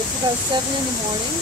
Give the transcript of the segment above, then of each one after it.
It's about 7 in the morning.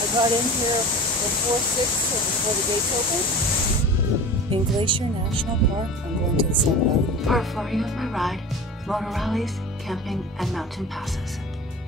I got in here before 6 or before the gates open. In Glacier National Park, I'm going to the Sun Road. Part 40 of my ride, moto rallies, camping, and mountain passes.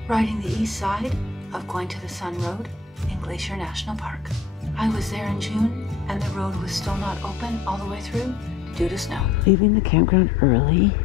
Riding the east side of going to the Sun Road in Glacier National Park. I was there in June, and the road was still not open all the way through due to snow. Leaving the campground early,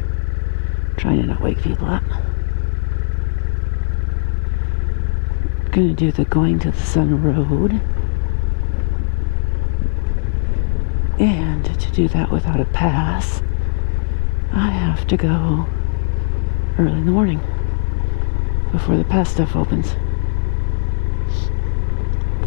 trying to not wake people up. Gonna do the going to the Sun Road. And to do that without a pass, I have to go early in the morning before the pass stuff opens.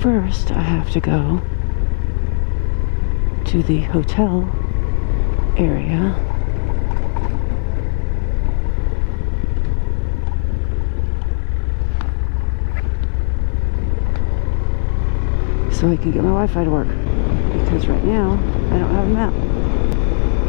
First, I have to go to the hotel area. So I can get my Wi-Fi to work. Because right now, I don't have a map.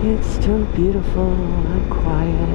It's still beautiful and quiet.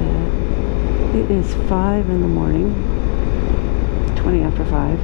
It is 5 in the morning. 20 after 5.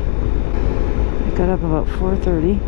I got up about 4.30.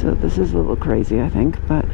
So this is a little crazy, I think, but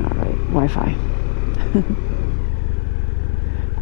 all right, Wi-Fi,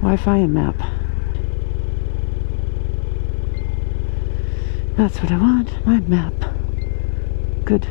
Wi-Fi and map. That's what I want, my map. Good.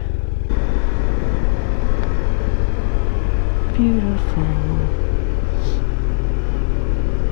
Beautiful.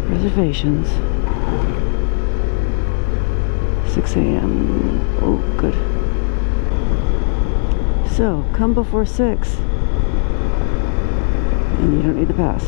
Reservations. 6 a.m. Oh, good. So, come before 6. And you don't need the pass.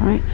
All right.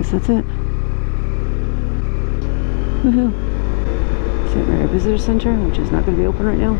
Guess that's it. Woohoo. St. Mary Visitor Center, which is not going to be open right now.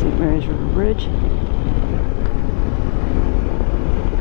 St. Mary's River Bridge.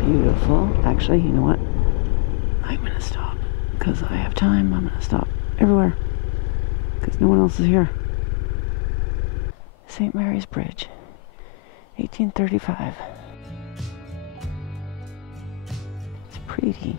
Beautiful. Actually, you know what? I'm going to stop. Because I have time, I'm going to stop everywhere. Because no one else is here. St. Mary's Bridge. 1835. Pretty.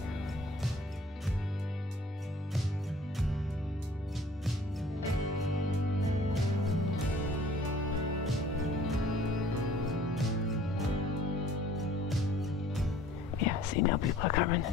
Yeah, see now people are coming.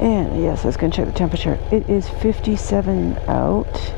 And yes, going to check the temperature. It is 57 out,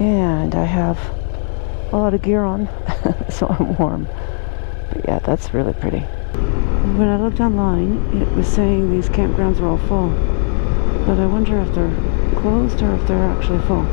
and I have a lot of gear on, so I'm warm. But yeah, that's really pretty. When I looked online, it was saying these campgrounds are all full. But I wonder if they're closed or if they're actually full.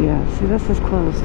Yeah, see, this is closed.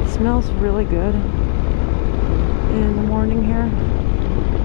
It smells really good in the morning here.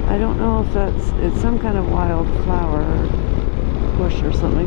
I don't know if that's, it's some kind of wild flower bush or something.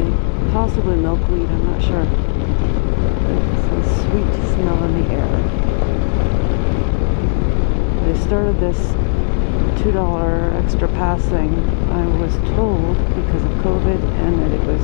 And possibly milkweed, I'm not sure. It's a sweet smell in the air. They started this $2 extra passing, I was told, because of COVID and that it was,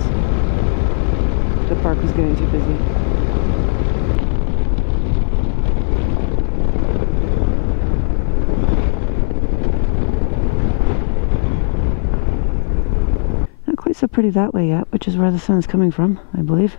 the park was getting too busy. Not quite so pretty that way yet, which is where the sun's coming from, I believe.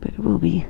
But it will be.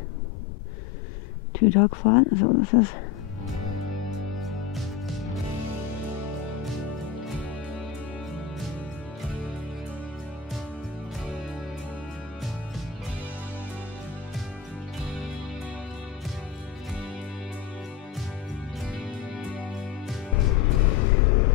Two dog flat, is that what this is?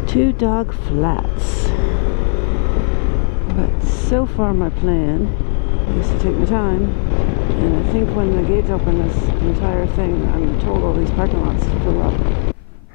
Two dog flats. But so far my plan is to take my time. And I think when the gates open this entire thing, I'm told all these parking lots to fill up.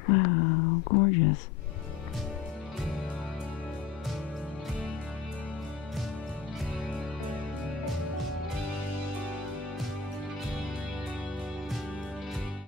Wow, gorgeous.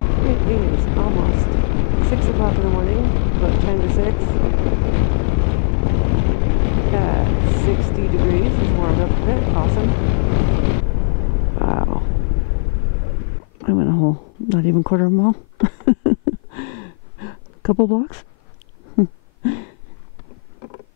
It is almost 6 o'clock in the morning, about 10 to 6. 60 degrees, it's warmed up a bit. Awesome. Wow. I went a whole, not even quarter of a mile. Couple blocks.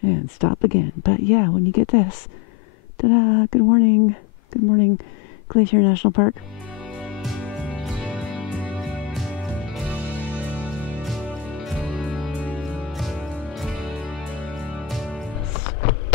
and stop again. But yeah, when you get this, ta-da, good morning. Good morning, Glacier National Park.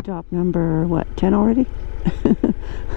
Stop number, what, 10 already?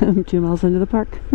I'm two miles into the park.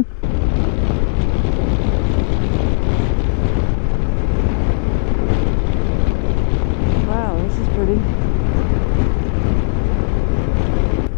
wow, this is pretty.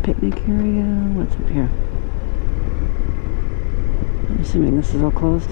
Picnic area, what's up here? I'm assuming this is all closed.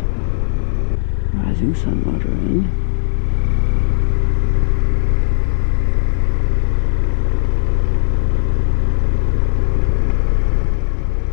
Rising Sun Motor Inn.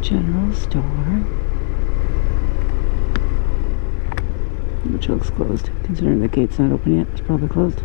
General store. Which looks closed, considering the gate's not open yet. It's probably closed.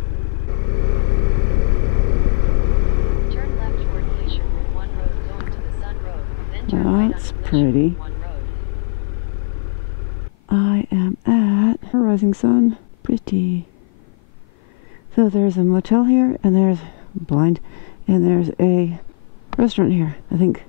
Turn left toward Glacier Route 1 Road going to the Sun Road, then turn right That's pretty. Route 1 Road. I am at Rising Sun. Pretty. So there's a motel here, and there's blind, and there's a restaurant here. I think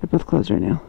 they're both closed right now.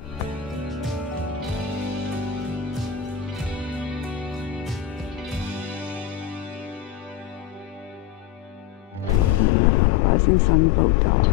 Rising Sun Boat Dock.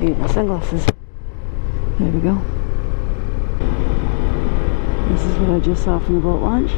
Need my sunglasses. There we go. This is what I just saw from the boat launch.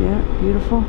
Yeah, beautiful.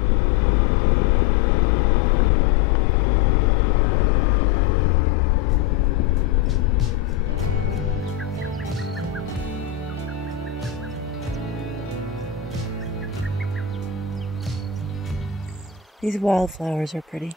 These wildflowers are pretty.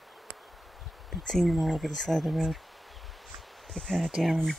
I've seen them all over the side of the road. They're kind of down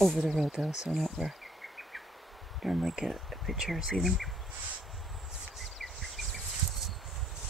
over the road though, so not where I normally get a picture or see them.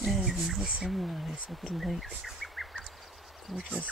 And the sunrise over the lake. Gorgeous.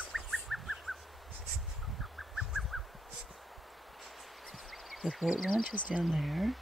The boat launch is down there.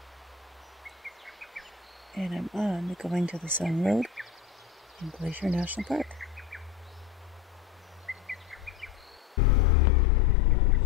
And I'm on Going to the Sun Road in Glacier National Park.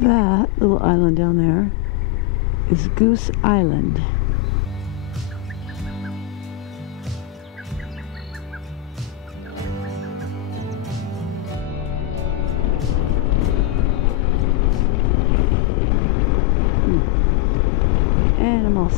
That little island down there is Goose Island.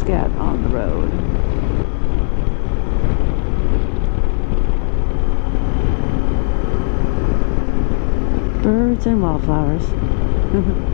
Scat on the road. Birds and wildflowers.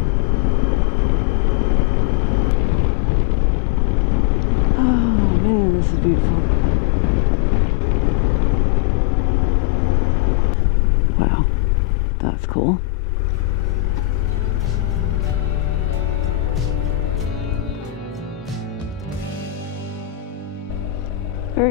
Oh man, this is beautiful.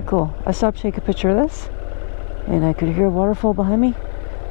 Cool. I stopped to take a picture of this and I could hear a waterfall behind me.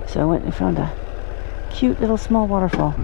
So I went and found a cute little small waterfall.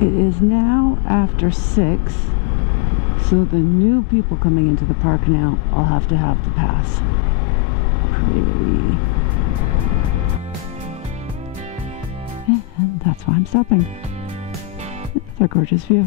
It is now after six, so the new people coming into the park now all have to have the pass. Pretty. And that's why I'm stopping. It's a gorgeous view.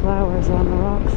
Flowers on the rocks.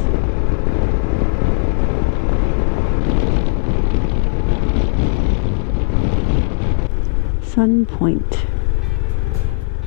Sun Point.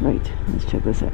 Right, let's check this out.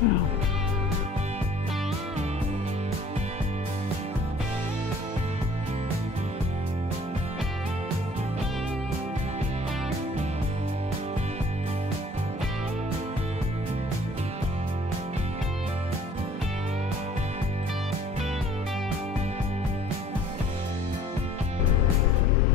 Wow.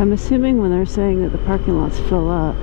I'm assuming when they're saying that the parking lots fill up,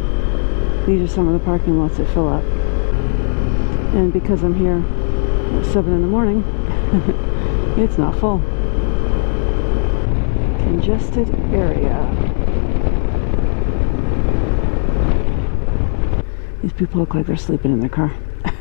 these are some of the parking lots that fill up. And because I'm here at 7 in the morning, it's not full. Congested area. These people look like they're sleeping in their car.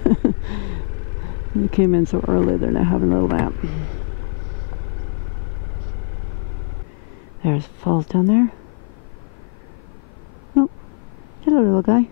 they came in so early, they're now having a little nap. There's falls down there. Hello little guy.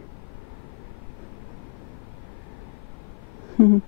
I'm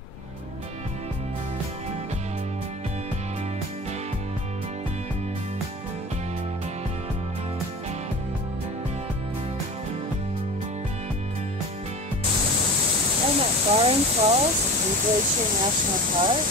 at Baring Falls in Glacier National Park.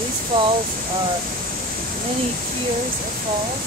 These falls are many tiers of falls,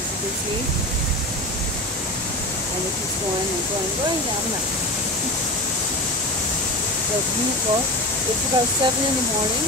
as you can see. And it keeps going and going going down the mountain. So beautiful. It's about 7 in the morning.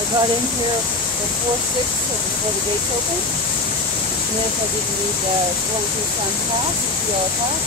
I got in here before 6, so before the gates open. And then I didn't need uh, the going to Sun Pass, the pass.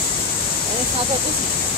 And it's not that busy.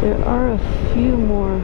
There a few more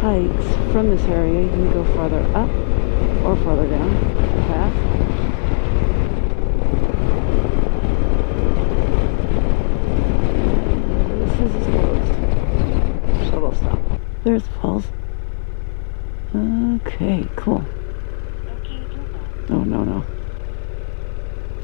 hikes from this area. You can go farther up or farther down the path. This is closed. Shuttle stop. There's the falls. Okay, cool. Oh, no, no.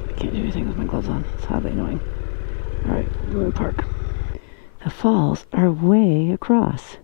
I can't do anything with my gloves on. It's highly annoying. Alright, we're in park. The falls are way across.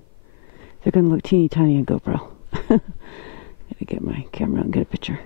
They're going to look teeny tiny on GoPro. Gotta get my camera and get a picture.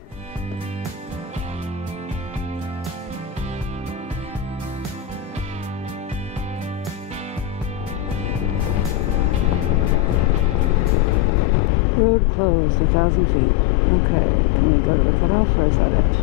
Road closed, a thousand feet. Okay, can we go to the cutoff or is that it?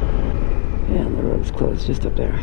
Yeah, the road's closed just up there.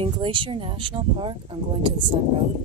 In Glacier National Park, I'm going to the Sun Road,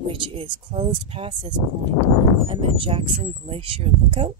which is closed past this point. I'm at Jackson Glacier Lookout.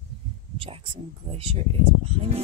Jackson Glacier is behind me.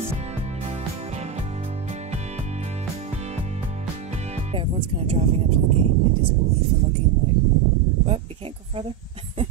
Everyone's kind of driving up to the gate in disbelief and looking like, what, you can't go further?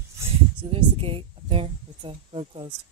so there's the gate up there with the road closed.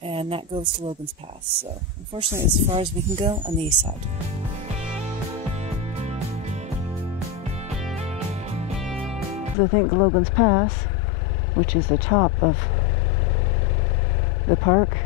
And that goes to Logan's Pass. So unfortunately, as far as we can go on the east side. I think Logan's Pass, which is the top of the park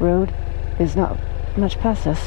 road, is not much past us.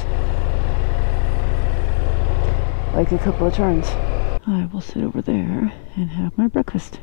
Like a couple of turns. I will sit over there and have my breakfast.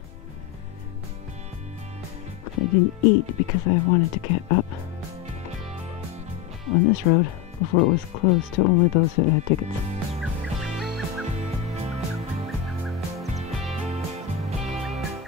I didn't eat because I wanted to get up on this road before it was closed to only those that had tickets.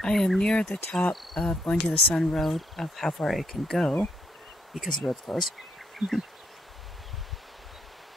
I am near the top of going to the Sun Road of how far I can go because the road's closed.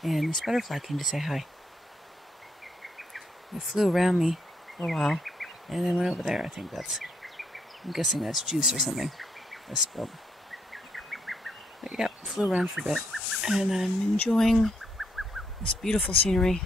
and this butterfly came to say hi. It flew around me for a while and then went over there. I think that's, I'm guessing that's juice or something I spilled. But yeah, flew around for a bit. And I'm enjoying this beautiful scenery.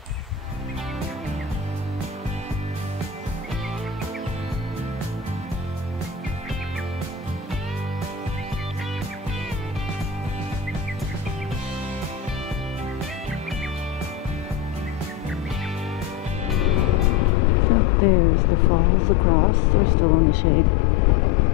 They're still in the shade.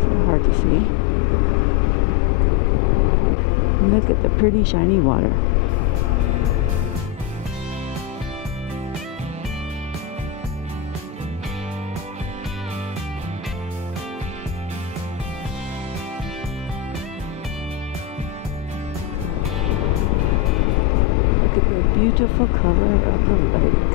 So hard to see. Look at the pretty shiny water.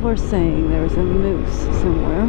Were saying there was a moose somewhere.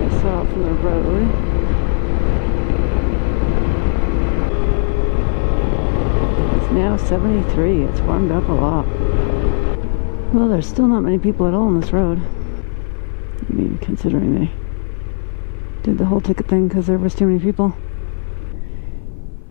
I saw it from the road. It's now 73. It's warmed up a lot. Well, there's still not many people at all on this road. I mean, considering they did the whole ticket thing because there was too many people.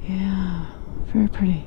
Yeah, very pretty.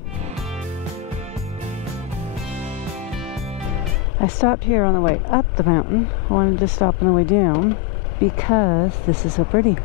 I stopped here on the way up the mountain. I wanted to stop on the way down because this is so pretty.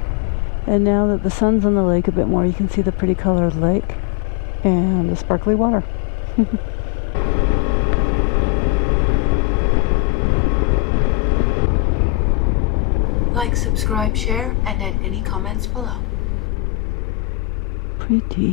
And now that the sun's on the lake a bit more, you can see the pretty color of the lake and the sparkly water. Like, subscribe, share, and add any comments below. Pretty.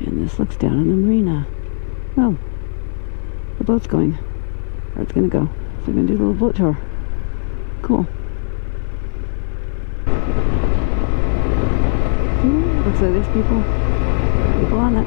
And this looks down on the marina. Oh, the boat's going. Or it's gonna go. So we're gonna do a little boat tour. Cool. Hmm, looks like there's people, people on it.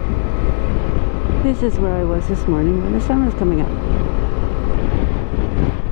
This is where I was this morning when the sun was coming up.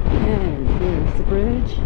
And here's the bridge.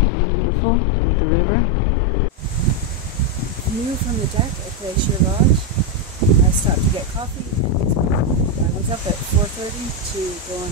Beautiful, with the river. View from the deck at Glacier Lodge. I stopped to get coffee. I was up at 4.30 to go on.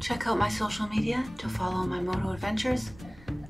Check out my social media to follow my moto adventures.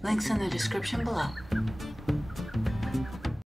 Links in the description below.